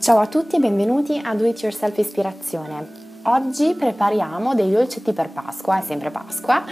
Ciao a tutti e benvenuti a Do It Yourself Ispirazione. Oggi prepariamo dei dolcetti per Pasqua, è sempre Pasqua,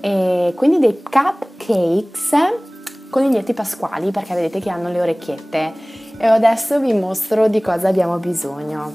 e quindi dei cupcakes con i lietti pasquali perché vedete che hanno le orecchiette e adesso vi mostro di cosa abbiamo bisogno.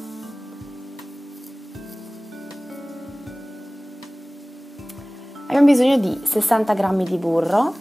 Abbiamo bisogno di 60 g di burro,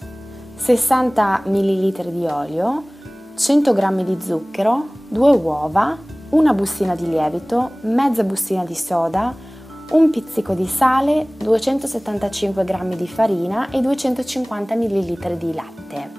60 ml di olio, 100 g di zucchero, 2 uova, una bustina di lievito, mezza bustina di soda, un pizzico di sale, 275 g di farina e 250 ml di latte.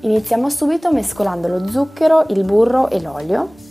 Iniziamo subito mescolando lo zucchero, il burro e l'olio.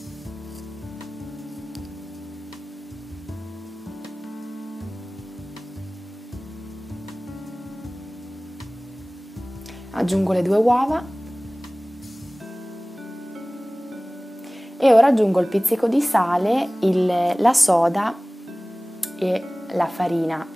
Aggiungo le due uova e ora aggiungo il pizzico di sale, il, la soda e la farina.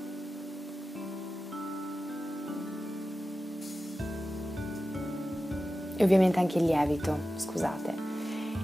E ovviamente anche il lievito, scusate.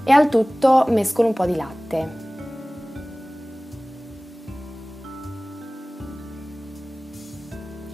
E al tutto mescolo un po' di latte.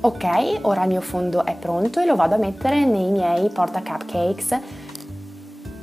Ok, ora il mio fondo è pronto e lo vado a mettere nei miei porta cupcakes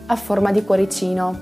a forma di cuoricino.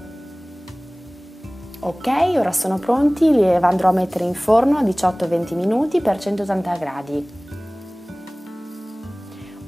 Ok, ora sono pronti, li andrò a mettere in forno a 18-20 minuti per 180 gradi.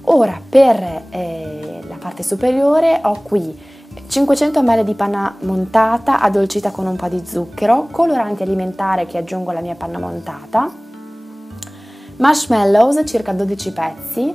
Ora per eh, la parte superiore ho qui 500 ml di panna montata addolcita con un po' di zucchero, colorante alimentare che aggiungo alla mia panna montata, marshmallows, circa 12 pezzi,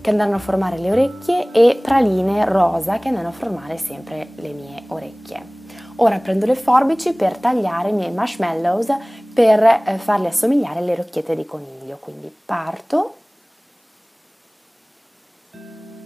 che andranno a formare le orecchie e praline rosa che andranno a formare sempre le mie orecchie. Ora prendo le forbici per tagliare i miei marshmallows per eh, farli assomigliare alle orecchiette di coniglio, quindi parto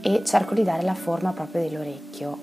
e cerco di dare la forma proprio dell'orecchio.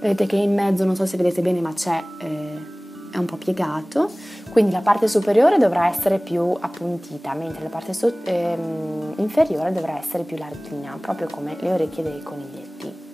Vedete che in mezzo, non so se vedete bene, ma c'è eh, è un po' piegato, quindi la parte superiore dovrà essere più appuntita, mentre la parte so- ehm, inferiore dovrà essere più larghina, proprio come le orecchie dei coniglietti.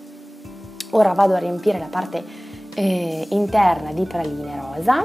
Ora vado a riempire la parte eh, interna di praline rosa.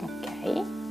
Ok.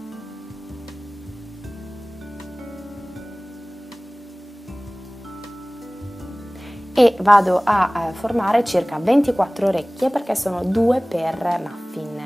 E vado a formare circa 24 orecchie perché sono due per muffin.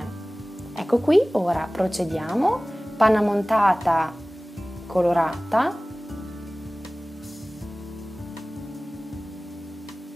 Ecco qui, ora procediamo, panna montata colorata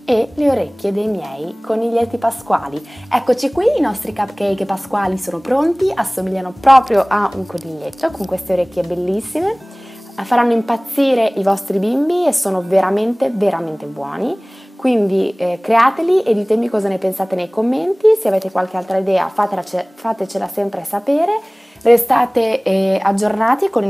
e le orecchie dei miei coniglietti pasquali. Eccoci qui, i nostri cupcake pasquali sono pronti, assomigliano proprio a un coniglietto con queste orecchie bellissime faranno impazzire i vostri bimbi e sono veramente veramente buoni. Quindi eh, createli e ditemi cosa ne pensate nei commenti. Se avete qualche altra idea fatecela sempre sapere. Restate eh, aggiornati con i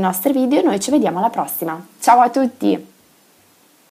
nostri video e noi ci vediamo alla prossima. Ciao a tutti